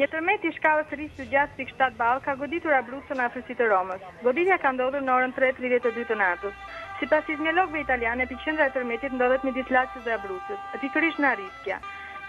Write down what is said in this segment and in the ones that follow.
Një tërmet i shkallës së Rihterit gjashtë pikë shtatë ballë ka goditur Abrucën në afërsi të Romës. Goditja ka ndodhur në orën tre e tridhjetë e dy të natës. Sipas sizmjologëve italianë, epiqendra e tërmetit ndodhet midis Lacios dhe Abrucës, e pikërisht në Arischia.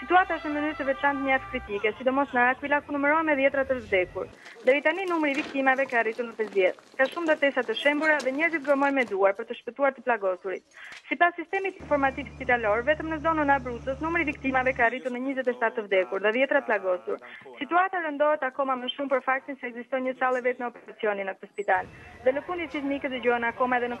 Situata është në mënyrë të veçantë mjaft kritike, sidomos në Aquila, ku numërohen me dhjetra të vdekur. Deri tani numri i viktimave ka arritur në pesëdhjetë. Ka shumë ndërtesa të shembura dhe njerëzit gërmojnë me duar për të shpëtuar të plagosurit. Sipas sistemit informativ spitalor, vetëm në zonën e Abrucës, numri i viktimave ka arritur në njëzet e shtatë të vdekur dhe dhjetra të plagosur. Situata rëndohet akoma më shumë për faktin se ekziston një sallë e vetme operacioni në këtë spital dhe lëkundje sizmike dëgjohen akoma edhe në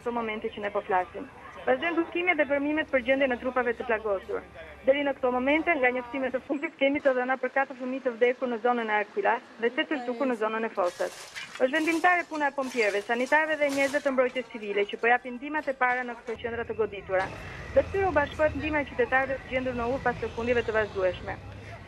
këto momente që ne po flasim. Vazhdojnë kërkimet dhe gërmimet për gjendjen e trupave të plagosur. Deri në këto momente, nga njoftimet e fundit, kemi të dhëna për katër fëmijë të vdekur në zonën e Aquila, dhe tetë të zhdukur në zonën e Fosës. Është vendimtare puna e pompierëve, sanitarëve dhe e njerëzve të mbrojtjes civile që po japin ndihmat e para në këto qendra të goditura. Dhe këtyre u bashkohet ndihma e qytetarëve të gjendur në rrugë pas lëkundjeve të vazhdueshme.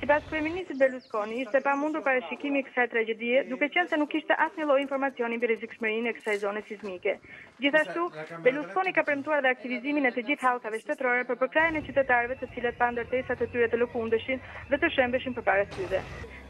Sipas kryeministrit Berlusconi, ishte e pamundur parashikimi i kësaj tragjedie, duke qenë se nuk kishte asnjë lloj informacioni mbi rrezikshmërinë e kësaj zone sizmike, Gjithashtu, Berlusconi ka premtuar dhe aktivizimin e të gjithë hallkave shtetërore për përkrahjen e qytetarëve të cilët panë ndërtesat e tyre të lëkundeshin dhe të shembeshin përpara syve.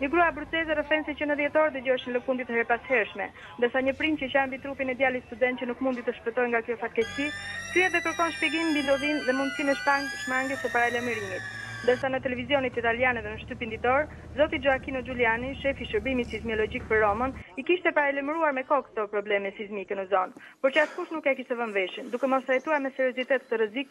Një grua abruceze rrëfen se që në dhjetor dëgjoheshin lëkundje të herëpashershme, ndërsa një prind që qan mbi trupin e djalit student që nuk mundi të shpëtojë nga kjo fatkeqësi, thyhet dhe kërkon shpjegim mbi ndodhinë dhe mundësinë e shpang shmangies së paralajmërimit, ndërsa në televizionet italiane dhe në shtypin ditor, Zoti Gioacchino Giuliani, shefi i Shërbimit Sizmiologjik për Romën, i kishte paralajmëruar me kohë këto probleme sizmike në zonë, por që askush nuk ia kishte vënë veshin, duke mos trajtuar me seriozitet këtë rrezik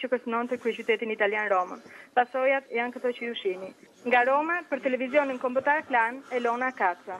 që kërcënonte kryeqytetin italian Romën. Pasojat janë këto që ju shihni. Nga Roma, për Televizionin Kombëtar Klan, Elona Kaca.